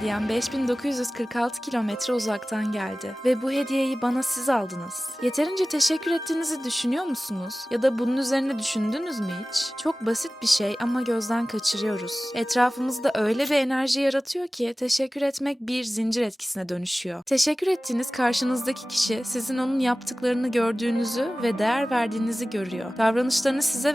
hediyem 5946 kilometre uzaktan geldi ve bu hediyeyi bana siz aldınız. Yeterince teşekkür ettiğinizi düşünüyor musunuz? Ya da bunun üzerine düşündünüz mü hiç? Çok basit bir şey ama gözden kaçırıyoruz. Etrafımızda öyle bir enerji yaratıyor ki teşekkür etmek bir zincir etkisine dönüşüyor. Teşekkür ettiğiniz karşınızdaki kişi sizin onun yaptıklarını gördüğünüzü ve değer verdiğinizi görüyor. Davranışlarını size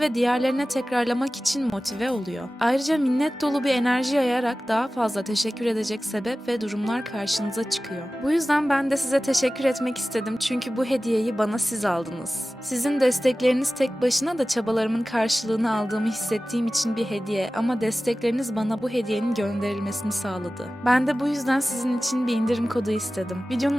ve diğerlerine tekrarlamak için motive oluyor. Ayrıca minnet dolu bir enerji yayarak daha fazla teşekkür edecek sebep ve durumlar karşınıza çıkıyor. Bu yüzden ben de size teşekkür etmek istedim çünkü bu hediyeyi bana siz aldınız. Sizin destekleriniz tek başına da çabalarımın karşılığını aldığımı hissettiğim için bir hediye ama destekleriniz bana bu hediyenin gönderilmesini sağladı. Ben de bu yüzden sizin için bir indirim kodu istedim. Videonun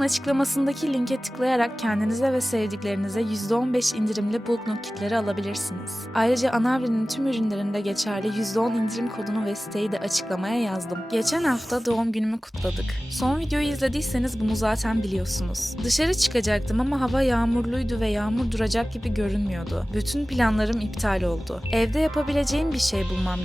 açıklamasındaki linke tıklayarak kendinize ve sevdiklerinize %15 indirimli Booknook kitleri alabilirsiniz. Ayrıca Anavri'nin tüm ürünlerinde geçerli %10 indirim kodunu ve siteyi de açıklamaya yazdım. Geçen hafta doğum günümü kutladık. Son videoyu izlediyseniz bunu zaten biliyorsunuz. Dışarı çıkacaktım ama hava yağmurluydu ve yağmur duracak gibi görünmüyordu. Bütün planlarım iptal oldu. Evde yapabileceğim bir şey bulmam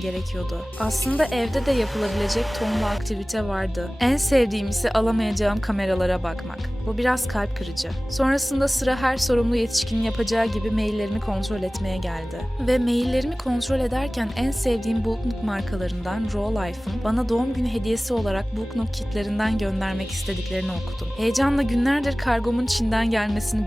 gerekiyordu. Aslında evde de yapılabilecek tonla aktivite vardı. En sevdiğim ise alamayacağım kameralara bakmak. Bu biraz kalp kırıcı. Sonrasında sıra her sorumlu yetişkinin yapacağı gibi maillerimi kontrol etmeye geldi. Ve maillerimi kontrol ederken en sevdiğim Booknook markalarından Raw Life'ın bana doğum günü hediyesi olarak Booknook kitlerinden göndermek istediklerini okudum. Heyecanla günlerdir kargomun Çin'den gelmesini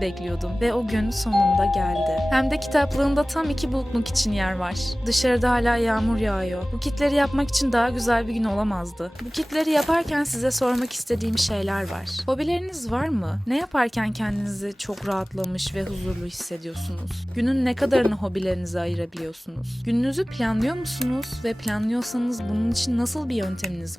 bekliyordum ve o gün sonunda geldi. Hem de kitaplığımda tam iki Booknook için yer var. Dışarıda hala yağmur yağıyor. Bu kitleri yapmak için daha güzel bir gün olamazdı. Bu kitleri yaparken size sormak istediğim şeyler var. Hobileriniz var mı? Ne yaparken kendinizi çok rahatlamış ve huzurlu hissediyorsunuz? Günün ne kadarını hobilerinize ayırabiliyorsunuz? Gününüzü planlıyor musunuz ve planlıyorsanız bunun için nasıl bir yönteminiz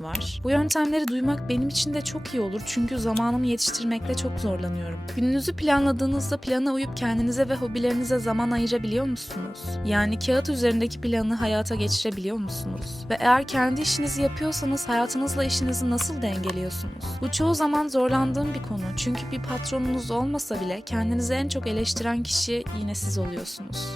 var? Bu yöntemleri duymak benim için de çok iyi olur çünkü zamanımı yetiştirmekte çok zorlanıyorum. Gününüzü planladığınızda plana uyup kendinize ve hobilerinize zaman ayırabiliyor musunuz? Yani kağıt üzerindeki planı hayata geçirebiliyor musunuz? Ve eğer kendi işinizi yapıyorsanız hayatınızla işinizi nasıl dengeliyorsunuz? Bu çoğu zaman zorlandığım bir konu. Çünkü bir patronunuz olmasa bile kendinizi en çok eleştiren kişi yine siz oluyorsunuz.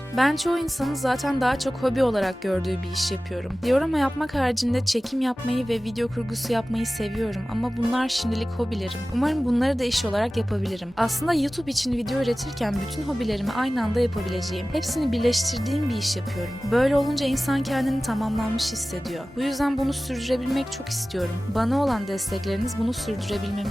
Ben çoğu insanın zaten daha çok hobi olarak gördüğü bir iş yapıyorum. Diorama yapmak haricinde çekim yapmayı ve video kurgusu yapmayı seviyorum ama bunlar şimdilik hobilerim. Umarım bunları da iş olarak yapabilirim. Aslında YouTube için video üretirken bütün hobilerimi aynı anda yapabileceğim, hepsini birleştirdiğim bir iş yapıyorum. Böyle olunca insan kendini tamamlanmış hissediyor. Bu yüzden bunu sürdürebilmek çok istiyorum. Bana olan destekleriniz bunu sürdürebilmemi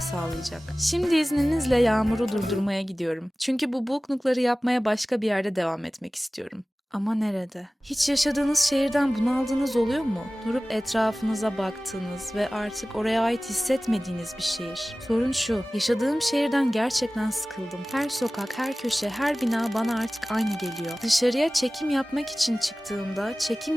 sağlayacak. Şimdi izninizle yağmuru durdurmaya gidiyorum. Çünkü bu booknookları yapmaya başka bir yerde devam etmek istiyorum. Ama nerede? Hiç yaşadığınız şehirden bunaldığınız oluyor mu? Durup etrafınıza baktığınız ve artık oraya ait hissetmediğiniz bir şehir. Sorun şu, yaşadığım şehirden gerçekten sıkıldım. Her sokak, her köşe, her bina bana artık aynı geliyor. Dışarıya çekim yapmak için çıktığımda çekim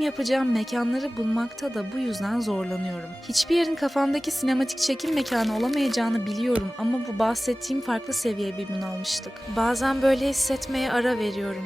yapacağım mekanları bulmakta da bu yüzden zorlanıyorum. Hiçbir yerin kafamdaki sinematik çekim mekanı olamayacağını biliyorum ama bu bahsettiğim farklı seviye bir bunalmışlık. Bazen böyle hissetmeye ara veriyorum.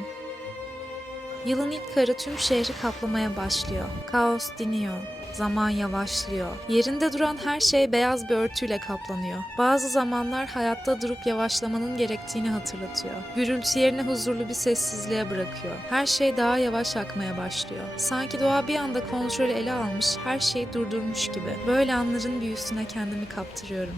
Yılın ilk karı tüm şehri kaplamaya başlıyor. Kaos diniyor. Zaman yavaşlıyor. Yerinde duran her şey beyaz bir örtüyle kaplanıyor. Bazı zamanlar hayatta durup yavaşlamanın gerektiğini hatırlatıyor. Gürültü yerine huzurlu bir sessizliğe bırakıyor. Her şey daha yavaş akmaya başlıyor. Sanki doğa bir anda kontrolü ele almış, her şeyi durdurmuş gibi. Böyle anların büyüsüne kendimi kaptırıyorum.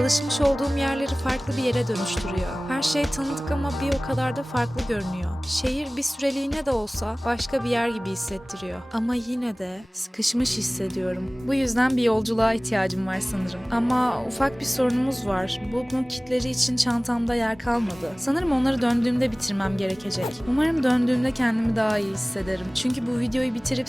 Alışmış olduğum yerleri farklı bir yere dönüştürüyor. Her şey tanıdık ama bir o kadar da farklı görünüyor. Şehir bir süreliğine de olsa başka bir yer gibi hissettiriyor. Ama yine de sıkışmış hissediyorum. Bu yüzden bir yolculuğa ihtiyacım var sanırım. Ama ufak bir sorunumuz var. Booknook kitleri için çantamda yer kalmadı. Sanırım onları döndüğümde bitirmem gerekecek. Umarım döndüğümde kendimi daha iyi hissederim. Çünkü bu videoyu bitirip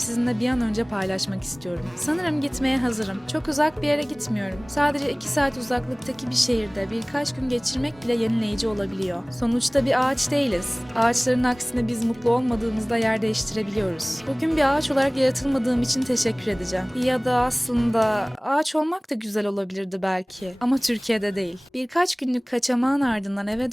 sizinle bir an önce paylaşmak istiyorum. Sanırım gitmeye hazırım. Çok uzak bir yere gitmiyorum. Sadece 2 saat uzaklık uzaklıktaki bir şehirde birkaç gün geçirmek bile yenileyici olabiliyor. Sonuçta bir ağaç değiliz. Ağaçların aksine biz mutlu olmadığımızda yer değiştirebiliyoruz. Bugün bir ağaç olarak yaratılmadığım için teşekkür edeceğim. Ya da aslında ağaç olmak da güzel olabilirdi belki. Ama Türkiye'de değil. Birkaç günlük kaçamağın ardından eve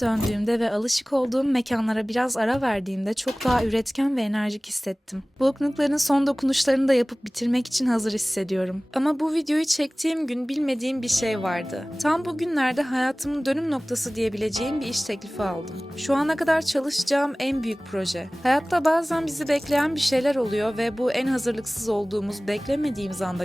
döndüğümde ve alışık olduğum mekanlara biraz ara verdiğimde çok daha üretken ve enerjik hissettim. Buluknukların son dokunuşlarını da yapıp bitirmek için hazır hissediyorum. Ama bu videoyu çektiğim gün bilmediğim bir şey vardı. Tam bugünlerde hayatımın dönüm noktası diyebileceğim bir iş teklifi aldım. Şu ana kadar çalışacağım en büyük proje. Hayatta bazen bizi bekleyen bir şeyler oluyor ve bu en hazırlıksız olduğumuz, beklemediğimiz anda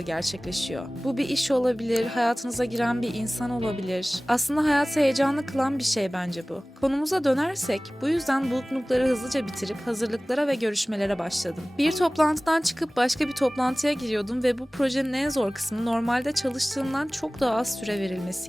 gerçekleşiyor. Bu bir iş olabilir, hayatınıza giren bir insan olabilir. Aslında hayatı heyecanlı kılan bir şey bence bu. Konumuza dönersek, bu yüzden bulutnukları hızlıca bitirip hazırlıklara ve görüşmelere başladım. Bir toplantıdan çıkıp başka bir toplantıya giriyordum ve bu projenin en zor kısmı normalde çalıştığımdan çok daha az süre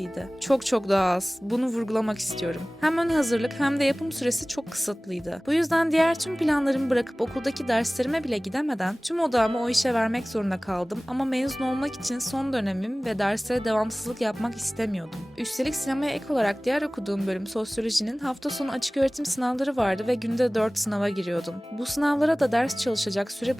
verilmesiydi. Çok çok daha az. Bunu vurgulamak istiyorum. Hem ön hazırlık hem de yapım süresi çok kısıtlıydı. Bu yüzden diğer tüm planlarımı bırakıp okuldaki derslerime bile gidemeden tüm odağımı o işe vermek zorunda kaldım ama mezun olmak için son dönemim ve derslere devamsızlık yapmak istemiyordum. Üstelik sinemaya ek olarak diğer okuduğum bölüm sosyolojinin hafta sonu açık öğretim sınavları vardı ve günde 4 sınava giriyordum. Bu sınavlara da ders çalışacak süre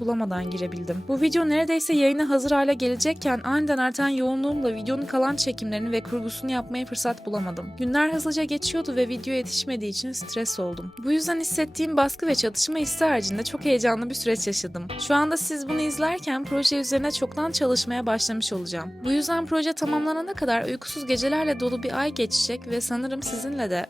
bulamadan girebildim. Bu video neredeyse yayına hazır hale gelecekken aniden artan yoğunluğumla videonun kalan çekimlerini ve kurgusunu yapmaya fırsat bulamadım. Günler hızlıca geçiyordu ve video yetişmediği için stres oldum. Bu yüzden hissettiğim baskı ve çatışma hissi haricinde çok heyecanlı bir süreç yaşadım. Şu anda siz bunu izlerken proje üzerine çoktan çalışmaya başlamış olacağım. Bu yüzden proje tamamlanana kadar uykusuz gecelerle dolu bir ay geçecek ve sanırım sizinle de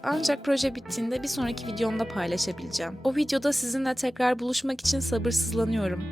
ancak proje bittiğinde bir sonraki videomda paylaşabileceğim. O videoda sizinle tekrar buluşmak için sabırsızlanıyorum.